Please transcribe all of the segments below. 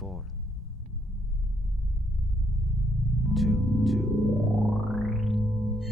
four, two, two,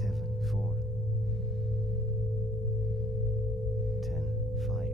seven, four, ten, five,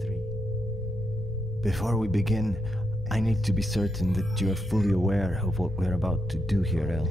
three. Before we begin, I need to be certain that you are fully aware of what we're about to do here, El.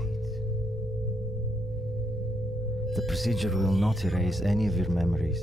The procedure will not erase any of your memories.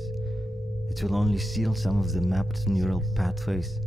It will only seal some of the mapped neural pathways,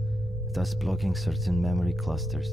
thus blocking certain memory clusters.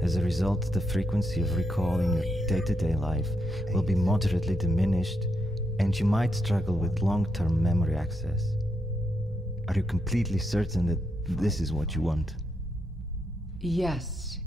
As a result, the frequency of recall in your day to day life will be moderately diminished, and you might struggle with long term memory access. Are you completely certain that this is what you want? Yes.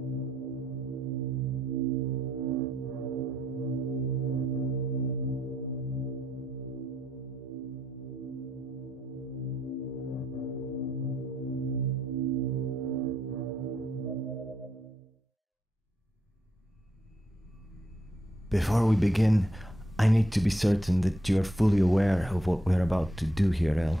Before we begin, I need to be certain that you are fully aware of what we're about to do here, El.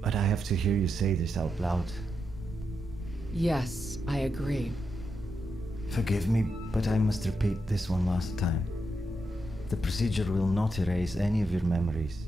But I have to hear you say this out loud. Yes, I agree. Forgive me, but I must repeat this one last time. The procedure will not erase any of your memories.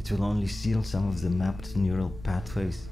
It will only seal some of the mapped neural pathways,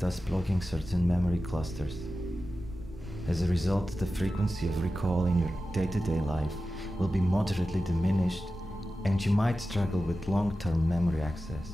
thus blocking certain memory clusters. As a result, the frequency of recall in your day to day life will be moderately diminished, and you might struggle with long term memory access.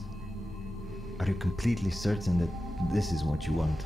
Are you completely certain that this is what you want?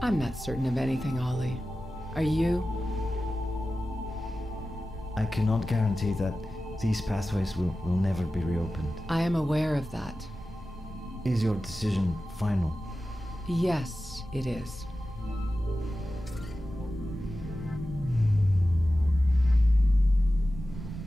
I'm not certain of anything, Ollie. Are you? I cannot guarantee that these pathways will, will never be reopened. I am aware of that. Is your decision final? Yes, it is.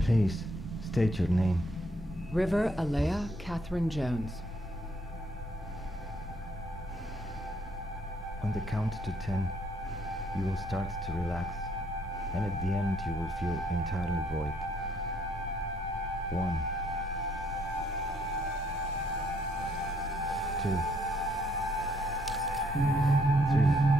Please, state your name. River Elea Catherine Jones. On the count to ten, you will start to relax, and at the end, you will feel entirely void. One, two,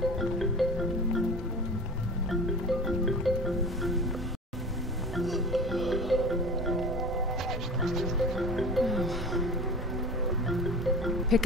Pick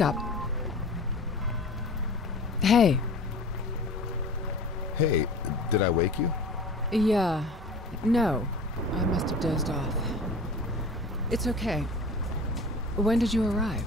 up. Hey. Hey, did I wake you? Yeah. No. I must have dozed off. It's okay. When did you arrive?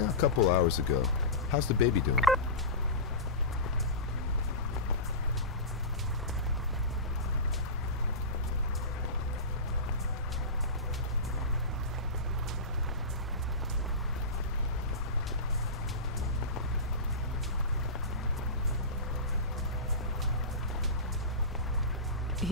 A couple hours ago. How's the baby doing?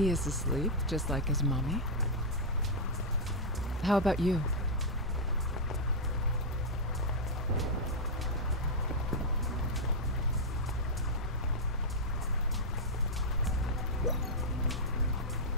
He is asleep, just like his mommy. How about you?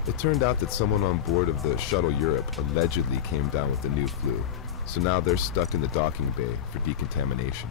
It turned out that someone on board of the Shuttle Europe allegedly came down with the new flu. So now they're stuck in the docking bay for decontamination.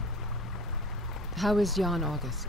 How is Jan August?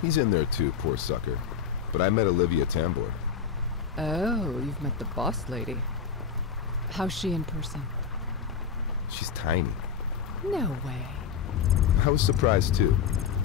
He's in there too, poor sucker. But I met Olivia Tambor. Oh, you've met the boss lady. How's she in person? She's tiny. No way. I was surprised too.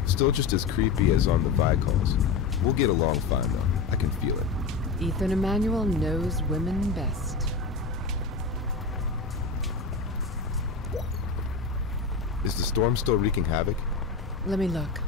Still just as creepy as on the Vicals. We'll get along fine though. I can feel it. Ethan Emanuel knows women best. Is the storm still wreaking havoc? Let me look.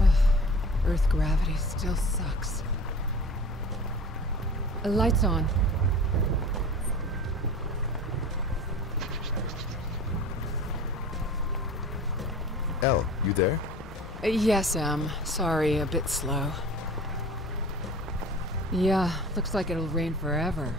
Ugh, Earth gravity still sucks. Lights on. Elle, you there? Uh, Yes, Em. Sorry, a bit slow. Yeah, looks like it'll rain forever.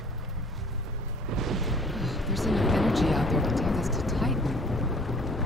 There's enough energy out there to take us to Titan.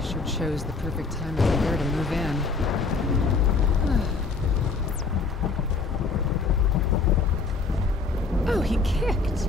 Sure chose the perfect time of the year to move in. Oh, he kicked.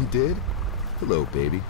He did? Hello, baby.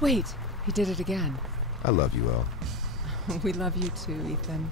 Wait, he did it again. I love you, Elle. we love you too, Ethan.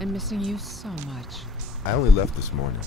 I'm missing you so much. I only left this morning.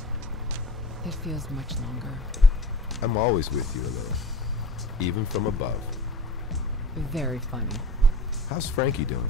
It feels much longer. I'm always with you, Elea. Even from above. Very funny. How's Frankie doing?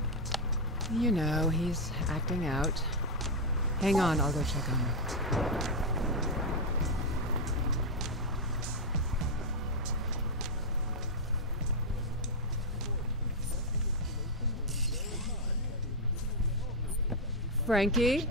You know, he's acting out. Hang on, I'll go check on him. Frankie?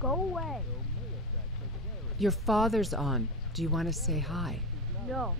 Go away. Your father's on. Do you want to say hi? No.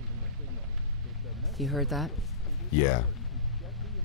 You heard that? Yeah.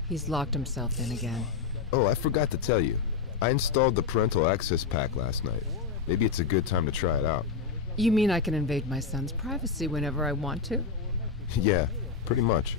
He's locked himself in again. Oh, I forgot to tell you. I installed the parental access pack last night. Maybe it's a good time to try it out. You mean I can invade my son's privacy whenever I want to? yeah, pretty much.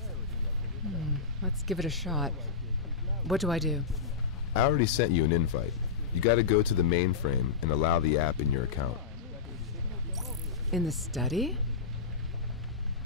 Hmm, let's give it a shot. What do I do? I already sent you an invite. You gotta go to the mainframe and allow the app in your account. In the study?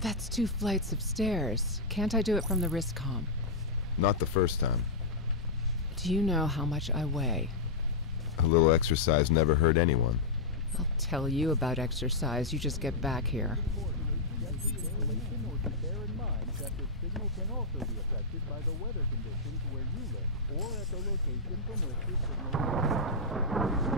That's two flights of stairs. Can't I do it from the wristcom? Not the first time. Do you know how much I weigh? A little exercise never hurt anyone. I'll tell you about exercise. You just get back here.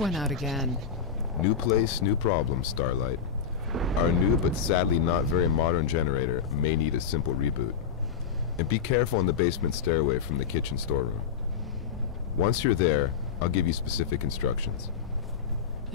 Went out again. New place, new problem, Starlight. Our new but sadly not very modern generator may need a simple reboot. And be careful on the basement stairway from the kitchen storeroom. Once you're there, I'll give you specific instructions.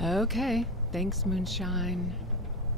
Okay. Thanks, Moonshine.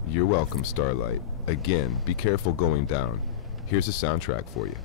You're welcome, Starlight. Again, be careful going down. Here's a soundtrack for you.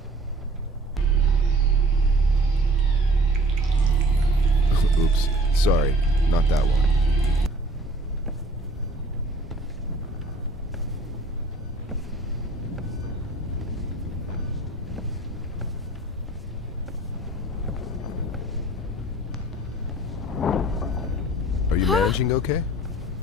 Oops, sorry, not that one. Are you managing okay?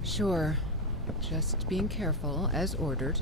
Sure. Just being careful, as ordered.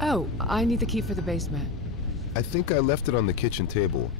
Oh, I need the key for the basement. I think I left it on the kitchen table,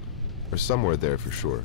or somewhere there for sure.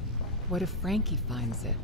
What if Frankie finds it?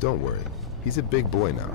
Don't worry, he's a big boy now.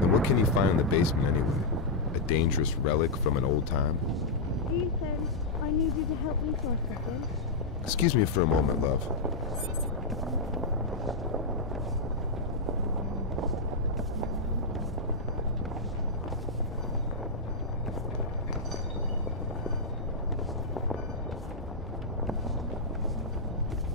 And what can he find in the basement anyway? A dangerous relic from an old time? Ethan, I need you to help me sort something. Excuse me for a moment, love.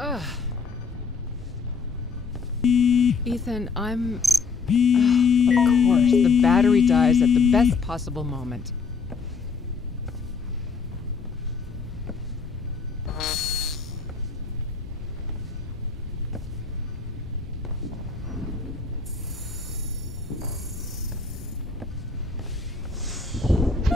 Ugh. Ethan, I'm. Of course, the battery dies at the best possible moment.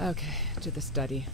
Okay, to the study.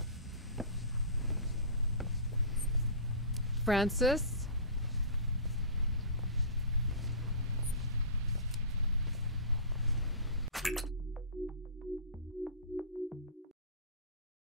Francis?